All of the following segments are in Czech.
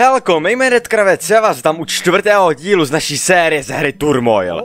Helko, mé jméno je Kravec, já vás tam u čtvrtého dílu z naší série z hry Turmoil.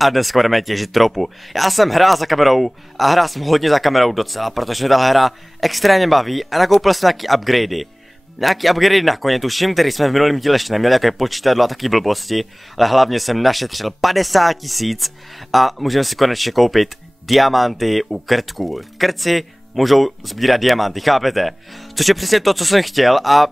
A dneska budeme těžit tropu. Já jsem hrál za kamerou a hrál jsem hodně za kamerou docela, protože mě ta hra extrémně baví a nakoupil jsem nějaký upgradey. Nějaký upgrade na koně, tuším, který jsme v minulém díle ještě neměli, jaké počítadlo a taky blbosti, ale hlavně jsem našetřil 50 tisíc a můžeme si konečně koupit diamanty u krtků. Krci můžou sbírat diamanty, chápete? Což je přesně to, co jsem chtěl a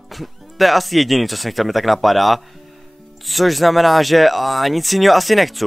to je asi jediný, co jsem chtěl, mi tak napadá. Což znamená, že a nic jiného asi nechci.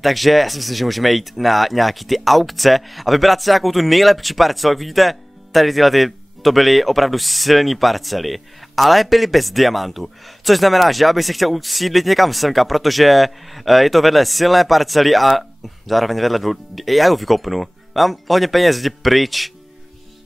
Takže já si myslím, že můžeme jít na nějaký ty aukce a vybrat si nějakou tu nejlepší parcelu. Jak vidíte, tady tyhle ty, to byly opravdu silné parcely. Ale byly bez diamantu. Což znamená, že já bych se chtěl usídlit někam semka, protože uh, je to vedle silné parcely a zároveň vedle dvou... Já ji vykopnu. Mám hodně peněz, jdi pryč.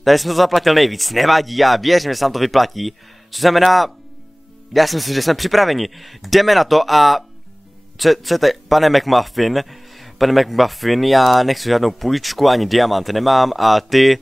Tady jsem to zaplatil nejvíc, nevadí, já věřím, že se nám to vyplatí. Což znamená, já si myslím, že jsme připraveni. Jdeme na to a... Co, co je tady? Pane McMuffin. Pane McMuffin, já nechci žádnou půjčku, ani diamant nemám a ty...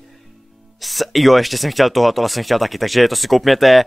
S, jo, ještě jsem chtěl tohle, tohle jsem chtěl taky, takže to si koupněte.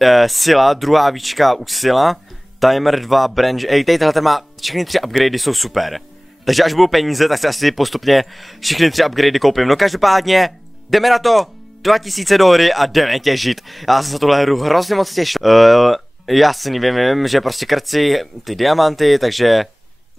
E, sila, druhá výčka u Sila. Timer 2, branch, ej, tady tenhle ten má, všechny tři upgradey jsou super. Takže až budou peníze, tak si asi postupně všechny tři upgradey koupím. No každopádně, jdeme na to, 2000 do hry a jdeme těžit. Já se tuhle hru hrozně moc těšil. Uh, jasný, vím, vím, že prostě krci ty diamanty, takže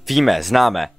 víme, známe.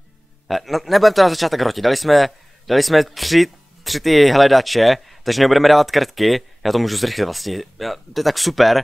Ne, no, nebudeme to na začátek rotit, dali jsme, dali jsme tři, tři ty hledače, takže nebudeme dávat krtky, já to můžu zrychlit vlastně, já, to je tak super.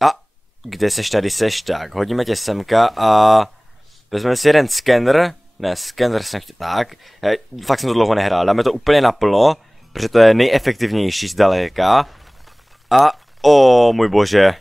A kde seš tady seš, tak hodíme tě semka a vezmeme si jeden scanner, ne, scanner jsem chtěl, tak, já, fakt jsem to dlouho nehrál, dáme to úplně naplno, protože to je nejefektivnější zdaleka. A, o můj bože,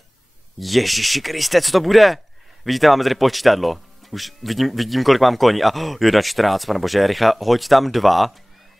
Ježíši Kriste, co to bude? Vidíte, máme tady počítadlo. Už vidím, vidím kolik mám koní. A oh, 1.14, pane bože, rychle hoď tam dva.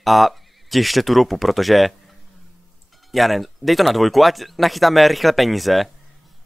A těžte tu ropu, protože... Já nevím, dej to na dvojku, ať nachytáme rychle peníze.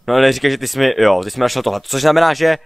No ale říkej, že ty jsi mi, jo, ty jsi mi našel tohle. Což znamená, že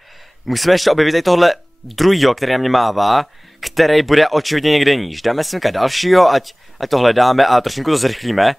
musíme ještě objevit tady tohle druhýho, který na mě mává, který bude očividně někde níž. Dáme semka dalšího, ať, ať to hledáme a trošku to zrychlíme.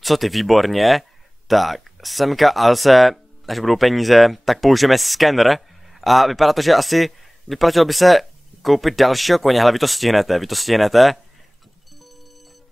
Co ty, výborně. Tak, semka a zase, až budou peníze, tak použijeme scanner. A vypadá to, že asi vyplatilo by se koupit dalšího koně, ale vy to stihnete, vy to stihnete.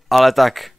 Ale tak.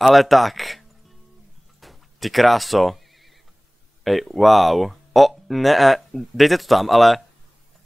Ale tak. Ty kráso. Ej, wow. O, ne, eh, dejte to tam, ale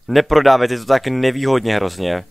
neprodávejte to tak nevýhodně hrozně.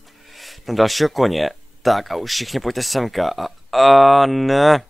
Tam dalšího koně. Tak a už všichni pojďte semka. A, a ne.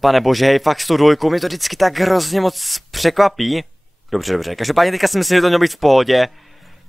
Pane bože, hej, fakt s tou dvojkou mi to vždycky tak hrozně moc překvapí. Dobře, dobře. Každopádně teďka si myslím, že to mělo být v pohodě.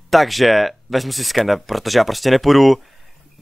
Takže vezmu si skener, protože já prostě nepůjdu,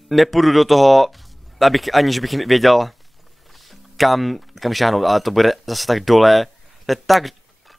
nepůjdu do toho, abych aniž bych věděl, kam, kam šáhnout, ale to bude zase tak dole. To je tak,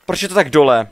proč je to tak dole?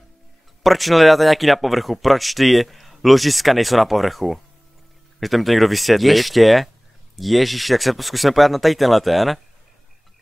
Proč nehledáte nějaký na povrchu? Proč ty ložiska nejsou na povrchu? Můžete mi to někdo vysvětlit? Ještě? Ježíš, tak se zkusíme pojat na tady tenhle ten.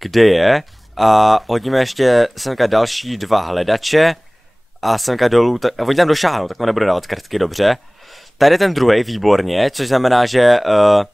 Kde je? A hodíme ještě semka další dva hledače. A semka dolů, tak, a oni tam došáhnou, tak to nebude dávat kartky, dobře. Tady ten druhý výborně, což znamená, že... Uh,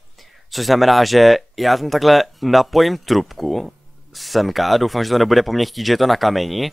což znamená, že já tam takhle napojím trubku. Semka, doufám, že to nebude po mně chtít, že je to na kameni.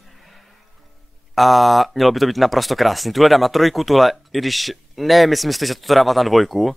A mělo by to být naprosto krásný. Tuhle dám na trojku, tuhle, i když nevím, jestli myslíte, že to dávat na dvojku.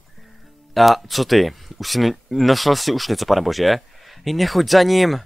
A co ty? Už si našel si už něco, pane bože? Hej, nechoď za ním.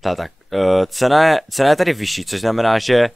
Ta, tak, uh, cena, je, cena je tady vyšší, což znamená, že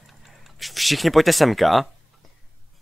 všichni pojďte semka.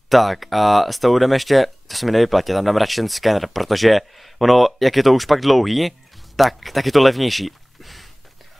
Tak a s tou jdeme ještě, to se mi nevyplatí, tam dám radši ten scanner, protože ono, jak je to už pak dlouhý, tak, tak je to levnější.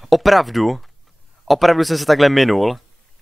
Opravdu, opravdu jsem se takhle minul,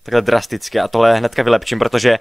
takhle drasticky a tohle hnedka vylepším, protože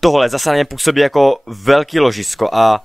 tohle zase na ně působí jako velký ložisko a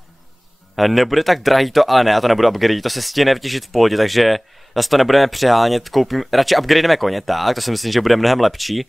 nebude tak drahý to, ale ne, já to nebudu upgrade, to se stihne vytěžit v pohodě, takže zase to nebudeme přehánět, koupím, radši upgrademe koně, tak, to si myslím, že bude mnohem lepší.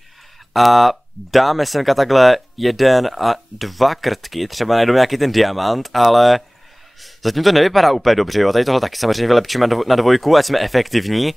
A dáme semka takhle jeden a dva krtky, třeba najdu nějaký ten diamant, ale zatím to nevypadá úplně dobře, jo, tady tohle taky samozřejmě vylepšíme na dvojku, ať jsme efektivní.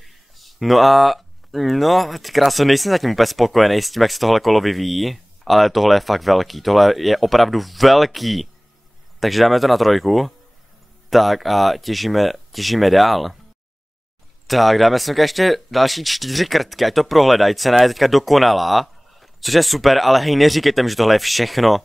No a No, ty kráso, nejsem zatím úplně spokojený s tím, jak se tohle kolo vyvíjí. Ale tohle je fakt velký, tohle je opravdu velký. Takže dáme to na trojku. Tak a těžíme, těžíme dál. Tak, dáme sem ještě další čtyři krtky, ať to prohledají, cena je teďka dokonalá. Což je super, ale hej, neříkejte mi, že tohle je všechno.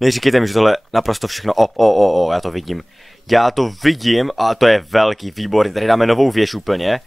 Neříkejte mi, že tohle je naprosto všechno. O, o, o, o, já to vidím. Já to vidím a to je velký, výborný. Tady dáme novou věž úplně.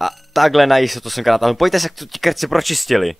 A takhle na jistotu jsem natáhnu. Pojďte se, jak to ti krtci pročistili.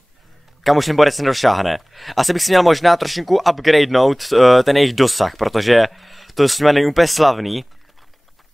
Kam už ten borec nedošáhne. Asi bych si měl možná trošinku upgradenout uh, ten jejich dosah, protože to s nimi není úplně slavný.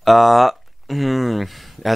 A uh, hmm,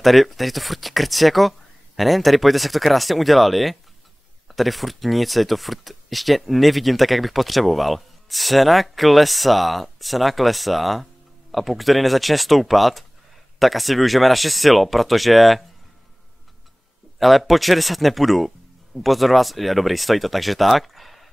tady, tady to furt ti krci jako, já nevím, tady pojďte se, jak to krásně udělali. A tady furt nic, tady to furt ještě nevidím tak, jak bych potřeboval. Cena klesá, cena klesá. A pokud tady nezačne stoupat, tak asi využijeme naše silo, protože... Ale po 60 nepůjdu. Upozor vás, je dobrý, stojí to takže tak.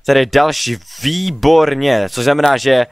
Tady je další, výborně, což znamená, že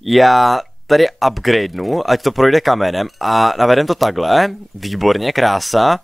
já tady upgradenu, ať to projde kamenem a navedem to takhle, výborně, krása.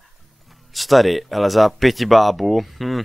Co tady, ale za pěti bábů, hm,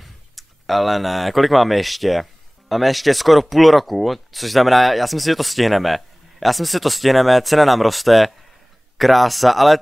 ale ne, kolik máme ještě? Máme ještě skoro půl roku, což znamená, já si myslím, že to stihneme. Já si myslím, že to stihneme, cena nám roste, krása, ale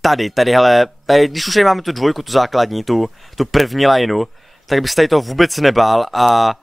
tady, tady, hele, tady, když už tady máme tu dvojku, tu základní, tu, tu první lineu, tak bych tady to vůbec nebál a,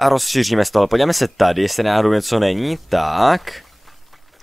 a rozšíříme z toho. Podíváme se tady, jestli náhodou něco není, tak.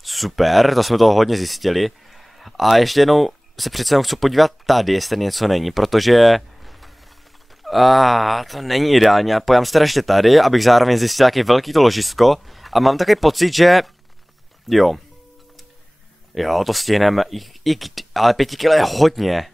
Super, to jsme toho hodně zjistili. A ještě jednou se přece jenom chci podívat tady, jestli něco není, protože... A ah, to není ideální. A pojďám se ještě tady, abych zároveň zjistil, jak je velký to ložisko. A mám takový pocit, že... Jo. Jo, to stihneme. I, i, ale pěti kilo je hodně.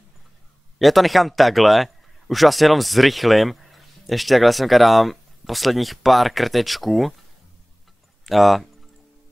Já to nechám takhle. Už vlastně jenom zrychlím. Ještě takhle jsem dám posledních pár krtečků. A...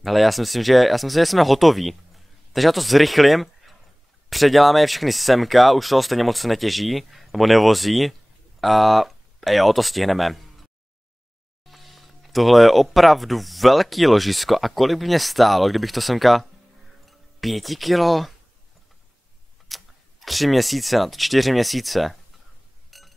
Ale já si myslím, že, já si myslím, že jsme hotoví. Takže já to zrychlím. Předěláme je všechny semka, už toho stejně moc netěží. Nebo nevozí. A, a jo, to stihneme. Tohle je opravdu velký ložisko a kolik by mě stálo, kdybych to semka... Pěti kilo? Tři měsíce na čtyři měsíce.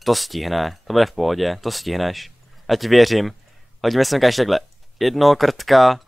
To stihne, to bude v pohodě, to stihneš. Já ti věřím. Hodíme semka ještě takhle. Jednoho krtka,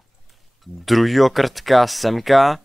druhého krtka, semka.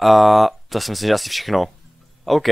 A to si myslím, že asi všechno. OK.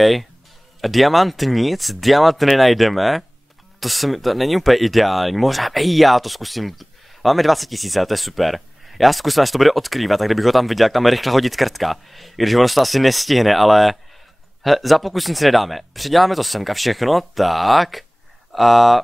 Diamant nic, diamant nenajdeme. To, se, to není úplně ideální. Možná, ej, já to zkusím. Máme 20 tisíc, to je super. Já zkusím, až to bude odkrývat, tak kdybych ho tam viděl, tak tam rychle hodit krtka. I když ono se to asi nestihne, ale... He, za pokus nic nedáme. Předěláme to semka všechno, tak. A...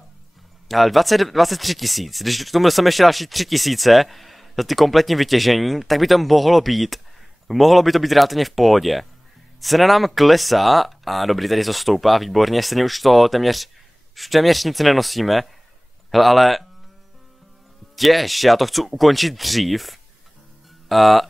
Ale 20, 23 tisíc. Když k tomu jsem ještě další 3 tisíce za ty kompletní vytěžení, tak by to mohlo být. Mohlo by to být relativně v pohodě. Cena nám klesá, a dobrý, tady to stoupá, výborně, stejně už to téměř, už téměř nic nenosíme. Hele, ale těž, já to chci ukončit dřív. A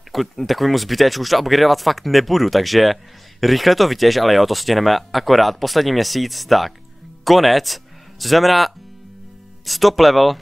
takovýmu zbytečku už to upgradeovat fakt nebudu, takže rychle to vytěž, ale jo, to stihneme akorát poslední měsíc, tak. Konec, co znamená stop level.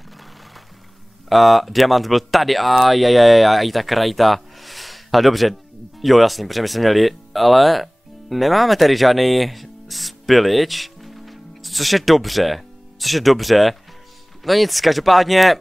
A diamant byl tady, a je, ta krajta. Ale dobře, jo jasný, protože my jsme měli, ale nemáme tady žádný spillage, což je dobře, což je dobře. No nic, každopádně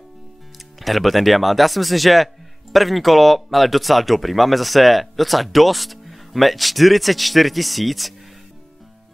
Tady byl ten diamant. Já si myslím, že první kolo, ale docela dobrý. Máme zase docela dost. Máme 44 tisíc.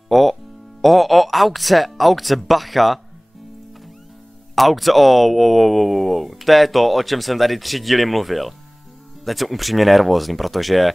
O, o, o, aukce, aukce, bacha. Aukce, o, o, o, o, o, to je to, o čem jsem tady tři díly mluvil. Teď jsem upřímně nervózní, protože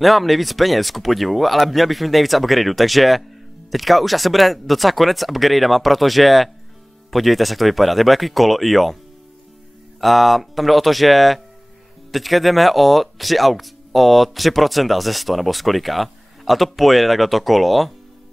nemám nejvíc peněz, ku podivu, ale měl bych mít nejvíc upgradeů, takže teďka už asi bude docela konec s upgradama, protože podívejte se, jak to vypadá. Tady bude jaký kolo, jo. A tam jde o to, že teďka jdeme o 3 auk, o 3% ze 100 nebo z kolika. A to pojede takhle to kolo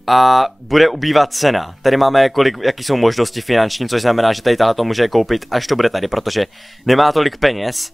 a bude ubývat cena. Tady máme kolik, jaký jsou možnosti finanční, což znamená, že tady tahle to může koupit, až to bude tady, protože nemá tolik peněz.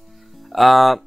A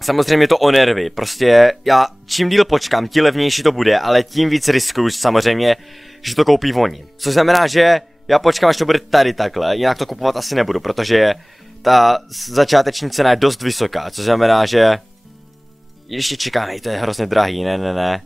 samozřejmě to o nervy, prostě já čím díl počkám, tím levnější to bude, ale tím víc riskuju samozřejmě, že to koupí oni. Což znamená, že já počkám, až to bude tady takhle, jinak to kupovat asi nebudu, protože ta začáteční cena je dost vysoká, což znamená, že ještě čekám, hej, to je hrozně drahý, ne, ne, ne.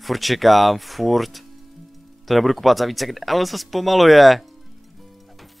Furt čekám, furt. To nebudu kupovat za více, ale se zpomaluje.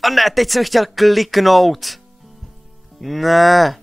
A ne, teď jsem chtěl kliknout. Ne.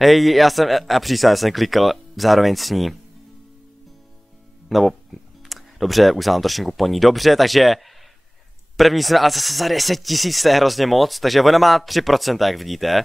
Hej, já jsem, já přísám, jsem klikl zároveň s ní. nebo dobře, už mám trošku po ní dobře, takže první jsem, ale zase za 10 tisíc to je hrozně moc, takže ona má 3%, jak vidíte.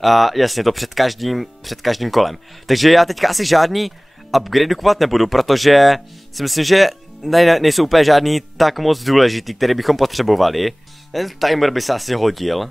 A jasně, to před každým, před každým kolem. Takže já teďka asi žádný upgrade kupovat nebudu, protože si myslím, že ne, nejsou úplně žádný tak moc důležitý, který bychom potřebovali. Ten timer by se asi hodil.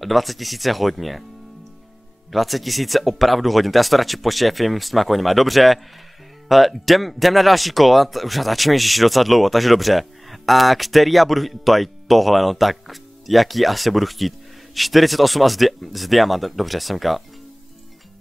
A 20 tisíce hodně. 20 tisíce opravdu hodně, to já si to radši pošefím s těma koněma, dobře. Jdem, jdem na další kolo, už natáčím ježiši docela dlouho, takže dobře. A který já budu, to je tohle no, tak jaký asi budu chtít. 48 a s, di s diamantem, dobře, semka.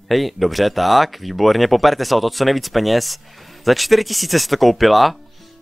Hej, dobře, tak, výborně, poperte se o to, co nejvíc peněz. Za 4000 si to koupila,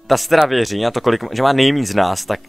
ta se teda věří na to, kolik, že má nejméně z nás, tak...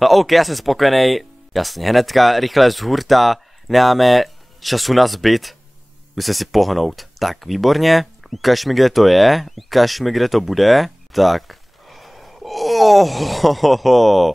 No OK, já jsem spokojený, jasně, hnedka, rychle z hurta, nemáme času na zbyt, se si pohnout. Tak, výborně, ukaž mi, kde to je, ukaž mi, kde to bude, tak. Oh,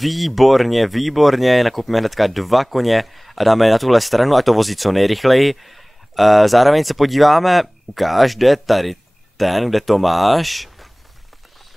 Výborně, výborně, nakupíme hnedka dva koně a dáme na tuhle stranu, ať to vozí co nejrychleji. Uh, zároveň se podíváme, ukáž, kde tady ten, kde to máš.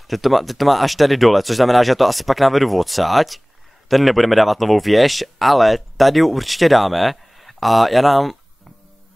Teď to, má, teď to má až tady dole, což znamená, že to asi pak navedu odsaď. Ten nebudeme dávat novou věž, ale tady určitě dáme. A já nám...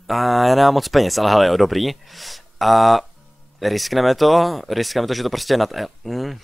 A já nemám moc peněz, ale hele jo, dobrý. A riskneme to, riskneme to, že to prostě nad... Mm,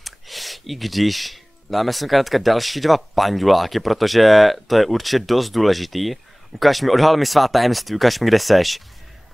I když... Dáme sem hnedka další dva panduláky, protože to je určitě dost důležitý. Ukáž mi, odhal mi svá tajemství, ukáž mi, kde seš.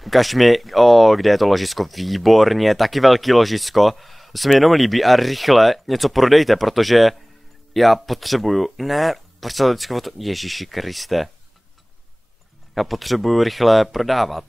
Ukáž mi, o, kde je to ložisko, výborně, taky velký ložisko. To se mi jenom líbí a rychle něco prodejte, protože já potřebuju, ne, proč se vždycky o to, Ježíši Kriste. Já potřebuju rychle prodávat.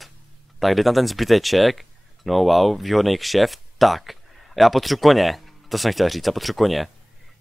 Tak, jde tam ten zbyteček. No wow, výhodný kšeft. Tak, já potřebuji koně. To jsem chtěl říct, já potřebuji koně.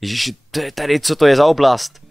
Ježíši, to je tady, co to je za oblast?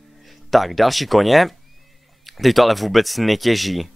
Tak, další koně. Teď to ale vůbec netěží.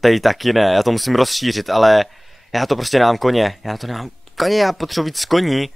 Tady taky ne, já to musím rozšířit, ale já to prostě nemám koně. Já to nemám koně, já potřebuji víc koní.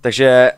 Takže,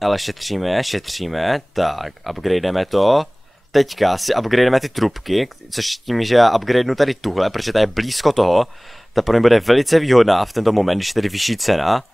ale šetříme, šetříme. Tak, upgrademe to. Teďka si upgrademe ty trubky, což tím, že já upgradenu tady tuhle, protože ta je blízko toho, ta pro mě bude velice výhodná v tento moment, když je tady vyšší cena.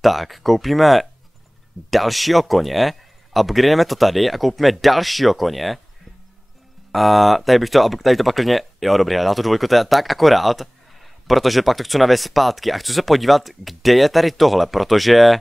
Tak, koupíme dalšího koně, upgrademe to tady a koupíme dalšího koně. A tady bych to, tady to pak klidně, jo dobrý, na tu dvojku to je tak akorát, protože pak to chci navést zpátky a chci se podívat, kde je tady tohle, protože,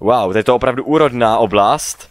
wow, tady je to opravdu úrodná oblast,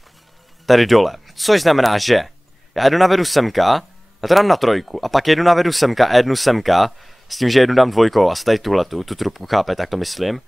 tady dole, což znamená, že já jedu navedu semka, já to dám na trojku a pak jedu navedu semka a jednu semka, s tím, že jedu dám dvojkou a tady tuhle tu, tu trubku chápe, tak to myslím.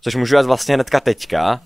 Což můžu jít vlastně hnedka teďka.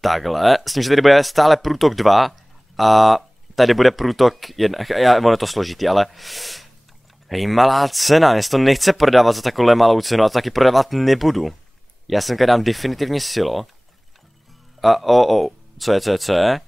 Takhle, s tím, že tady bude stále průtok 2 a tady bude průtok 1, já, ono je to složitý, ale hej, malá cena, mě to nechce prodávat za takovou malou cenu a to taky prodávat nebudu. Já jsem dám definitivně silo. A o, o, co je, co je, co je?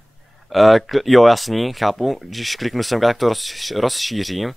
Uh, jo, jasný, chápu, když kliknu semka, tak to roz, rozšířím.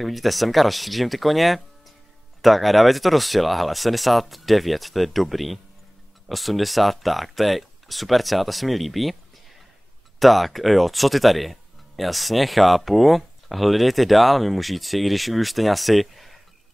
Tak vidíte, semka rozšířím ty koně. Tak a dávajte to do sila, hele, 79, to je dobrý. 80, tak, to je super cena, to se mi líbí. Tak, jo, co ty tady? Jasně, chápu. Hledejte dál, mi mužíci, i když vy už stejně asi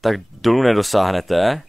tak dolů nedosáhnete.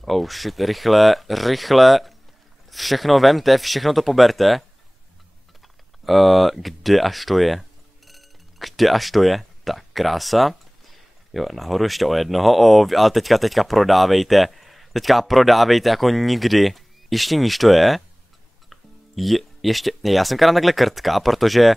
Oh shit, rychle, rychle. Všechno vemte, všechno to poberte. Uh, kde až to je? Kde až to je? Tak, krása. Jo, nahoru ještě o jednoho. O, ale teďka, teďka prodávejte. Teďka prodávejte jako nikdy. Ještě níž to je? Je, ještě, ne, já jsem takhle krtka, protože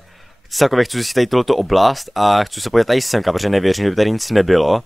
celkově chci zjistit tady tuto oblast a chci se podívat tady semka, protože nevěřím, že by tady nic nebylo.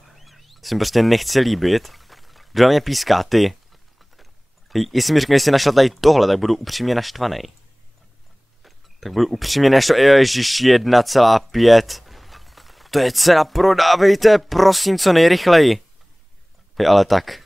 To mi prostě nechce líbit. Kdo na mě píská, ty? Jestli mi řekne, že jsi našel tady tohle, tak budu upřímně naštvaný. Tak budu upřímně naštvaný, ježiš, 1,5. To je cena, prodávejte, prosím, co nejrychleji. Hej, ale tak,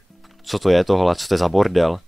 co to je tohle, co to je za bordel?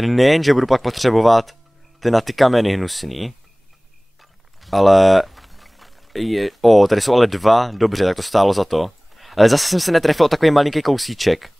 Nejen, že budu pak potřebovat ty na ty kameny hnusný, ale... Je, o, tady jsou ale dva, dobře, tak to stálo za to. Ale zase jsem se netrefil o takový malinký kousíček.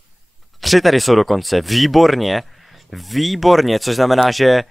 Tři tady jsou dokonce, výborně, výborně, což znamená, že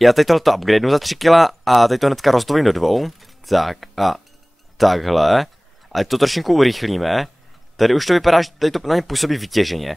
já tady tohleto upgradenu za 3 kila a tady to hnedka rozdvojím do dvou. Tak a takhle. A to trošku urychlíme. Tady už to vypadá, že tady to na ně působí vytěženě.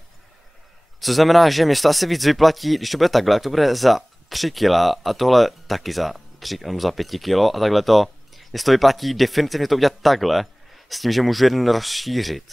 Co znamená, že město asi víc vyplatí, když to bude takhle, to bude za 3 kg a tohle taky za 3, um, za 5 kg a takhle to, město vyplatí definitivně to udělat takhle, s tím, že můžu jeden rozšířit.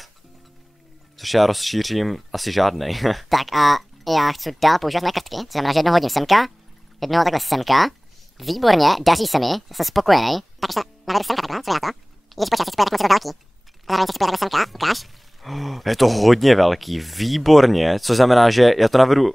Což já rozšířím asi žádnej. Tak a já chci dál používat mé krtky, to znamená, že jednoho hodím semka, jednoho takhle semka. Výborně, daří se mi, jsem spokojený. Tak ještě navedu semka takhle, co já to? Když počkat, si tak moc velký. Zároveň si takhle semka, ukáž. Je to hodně velký, výborně, co znamená, že já to navedu...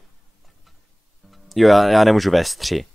Jo, já, já nemůžu vést tři.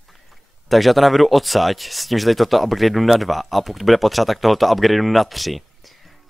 Takže já to navedu odsaď, s tím, že tady toto upgradeu na dva. A pokud bude potřeba, tak tohoto upgradeu na tři.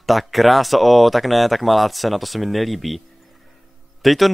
Tak krása, o, tak ne, tak malá cena, to se mi nelíbí. Teď to,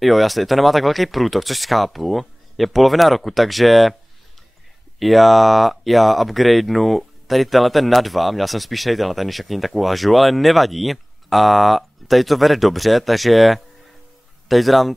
jo jasně, to nemá tak velký průtok, což schápu. Je polovina roku, takže já, já upgradenu tady tenhle ten na dva, měl jsem spíš tady tenhle ten, když jak tak uvažu, ale nevadí. A tady to vede dobře, takže tady to dám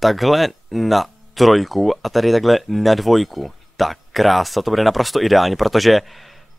takhle na trojku a tady takhle na dvojku. Tak, krása, to bude naprosto ideální, protože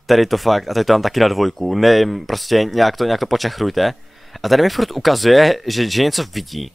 tady to fakt, a tady to dám taky na dvojku, nevím, prostě nějak to, nějak to počachrujte. A tady mi furt ukazuje, že, že něco vidí.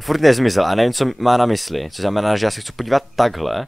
Furt nezmizel a nevím, co má na mysli, což znamená, že já se chci podívat takhle.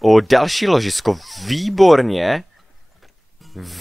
O, další ložisko, výborně.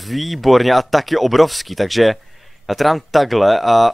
Výborně a taky obrovský, takže já to dám takhle a...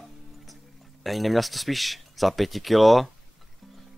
Ej, neměl jsi to spíš za pěti kilo?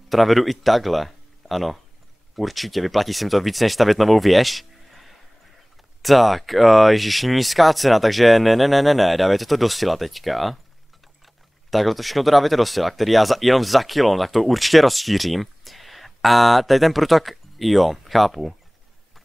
To navedu i takhle, ano. Určitě, vyplatí si to víc než stavět novou věž. Tak, uh, ježiš, nízká cena, takže ne, ne, ne, ne, ne, dávajte to do sila teďka. Takhle to všechno to dávajte do sila, který já za, jenom za kilo, tak to určitě rozšířím. A tady ten průtok, jo, chápu.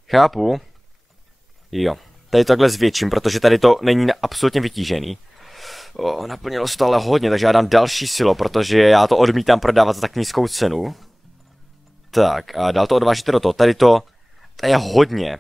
Chápu. Jo, tady takhle zvětším, protože tady to není absolutně vytížený. O, naplnilo se to ale hodně, takže já dám další silo, protože já to odmítám prodávat za tak nízkou cenu. Tak, a dál to odvážíte do toho. Tady to, to je hodně.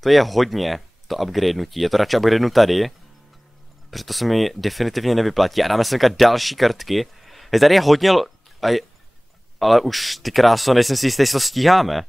To je hodně, to upgradenutí. Je to radši upgradenu tady. Protože to se mi definitivně nevyplatí. A dáme sem další kartky. Je tady hodně... Aj, ale už ty kráso, nejsem si jistý, jestli to stíháme.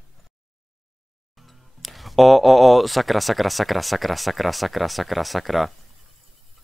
O, o, o, sakra, sakra, sakra, sakra, sakra, sakra, sakra, sakra.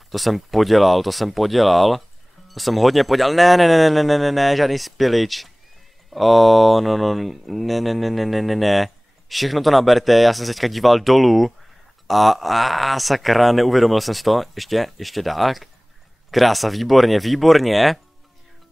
To jsem podělal, to jsem podělal. To jsem hodně podělal. Ne, ne, ne, ne, ne, ne, ne, žádný spilič. O, no, no, ne, ne, ne, ne, ne, ne, ne. Všechno to naberte, já jsem se teďka díval dolů. A, a sakra, neuvědomil jsem si to. Ještě, ještě tak. Krása, výborně, výborně.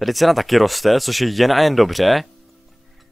Tady cena taky roste, což je jen a jen dobře.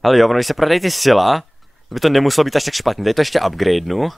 Ale jo, ono, když se prodají ty sila, to by to nemuselo být až tak špatně. Tady to ještě upgradenu.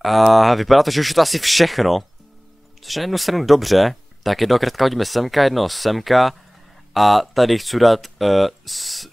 A vypadá to, že už je to asi všechno. Což na jednu stranu dobře. Tak jednoho krtka hodíme semka, jednoho semka. A tady chci dát uh, s,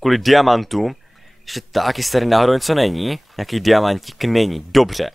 kvůli diamantům. Ještě tak, jestli tady náhodou něco není. Nějaký diamantík není. Dobře.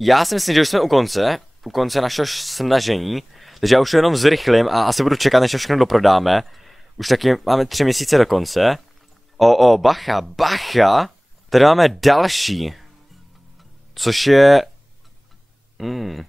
Já si myslím, že už jsme u konce. U konce našeho snažení. Takže já už to jenom zrychlím a asi budu čekat, než to všechno doprodáme. Už taky máme tři měsíce do konce. O, o, bacha, bacha. Tady máme další. Což je... Hmm.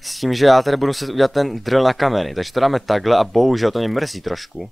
S tím, že já tady budu muset udělat ten drill na kameny. Takže to dáme takhle a bohužel to mě mrzí trošku.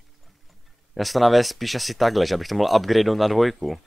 Já se to navést spíš asi takhle, že abych to mohl upgradeout na dvojku.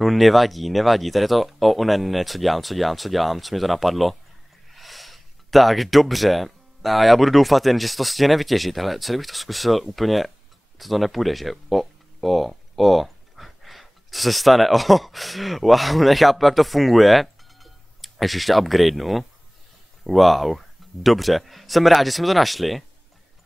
No nevadí, nevadí, tady to, o, o ne, ne, co dělám, co dělám, co dělám, co mi to napadlo. Tak, dobře. A já budu doufat jen, že se to stihne vytěžit. Hele, co kdybych to zkusil úplně, to to nepůjde, že? O, o, o. Co se stane? O, wow, nechápu, jak to funguje. Ještě ještě upgradenu. Wow, dobře. Jsem rád, že jsme to našli.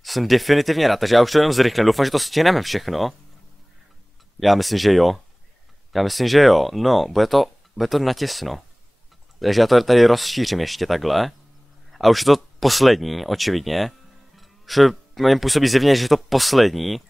Jsem definitivně rád, takže já už to jenom zrychlím. Doufám, že to stihneme všechno. Já myslím, že jo. Já myslím, že jo. No, bude to, bude to natěsno. Takže já to tady rozšířím ještě takhle. A už je to poslední, očividně. Už mě působí zjevně, že je to poslední.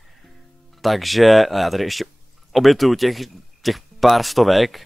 Takže já tady ještě obětuju těch, těch pár stovek.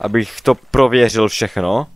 Abych to prověřil všechno.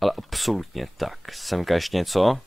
Ale absolutně tak. Semka ještě něco.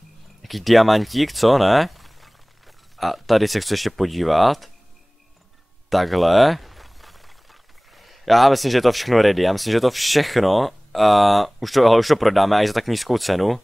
Jaký diamantík, co, ne? A tady se chci ještě podívat. Takhle. Já myslím, že je to všechno ready. Já myslím, že je to všechno. A už to, hele, už to prodáme, i za tak nízkou cenu.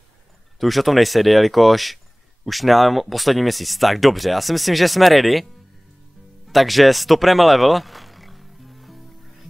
To už o tom nejsejde, jelikož už nám poslední měsíc. Tak, dobře, já si myslím, že jsme ready. Takže stopneme level.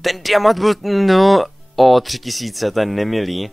Ten diamant byl, no, o 3000, ten nemilý.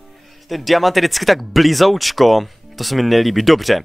Ten diamant je vždycky tak blízoučko. To se mi nelíbí. Dobře.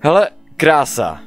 Hele, krása.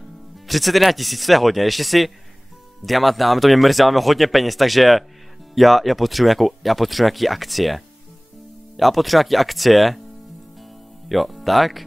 31 tisíc, to je hodně, ještě si diamant nám, to mě mrzí, máme hodně peněz, takže já, já potřebuji nějakou, já potřebuji nějaký akcie. Já potřebuji nějaký akcie. Jo, tak.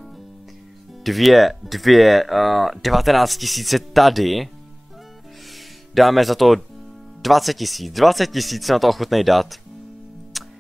Dvě, dvě, uh, 19 tisíce tady. Dáme za to 20 tisíc, 20 tisíc na to ochotnej dát.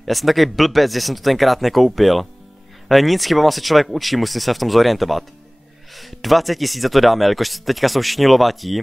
Já jsem takový blbec, že jsem to tenkrát nekoupil. Ale nic chybama se člověk učí, musím se v tom zorientovat. 20 tisíc za to dáme, jakož teďka jsou všichni lovatí.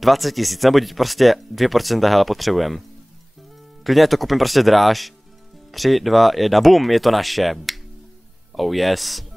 20 tisíc, nebo prostě 2% hele potřebujem. Klidně to koupím prostě dráž. 3, 2, 1, bum, je to naše. Oh yes.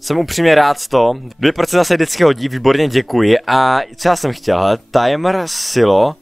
Jsem upřímně rád z to. 2% se vždycky hodí, výborně děkuji. A co já jsem chtěl, hele, timer, silo.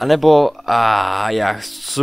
A nebo, a já chci...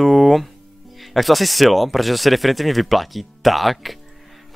Já chci asi silo, protože to se definitivně vyplatí. Tak.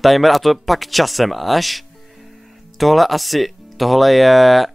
Timer a to pak časem až. Tohle asi, tohle je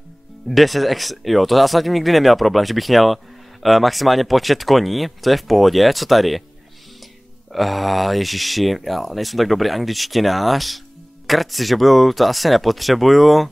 10x, jo, to já jsem tím nikdy neměl problém, že bych měl uh, maximálně počet koní, to je v pohodě, co tady? Uh, ježiši, já nejsem tak dobrý angličtinář. Krci, že budou, to asi nepotřebuju.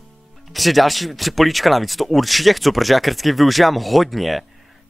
Tři další, tři políčka navíc, to určitě chci, protože já krcky využívám hodně.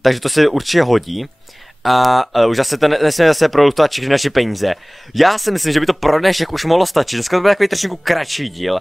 Takže to se určitě hodí. A uh, už zase ten nesmíme zase produktovat všechny naše peníze. Já si myslím, že by to pro dnešek už mohlo stačit. Dneska to byl takový trošku kratší díl.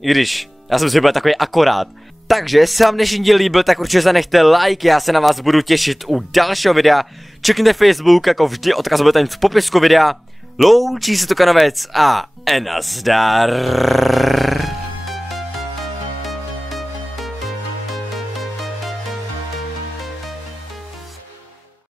I když, já jsem si byl takový akorát. Takže, jestli vám dnešní díl líbil, tak určitě zanechte like, já se na vás budu těšit u dalšího videa. Čekněte Facebook, jako vždy, odkaz bude tam v popisku videa. Loučí se to kanovec a enazdar.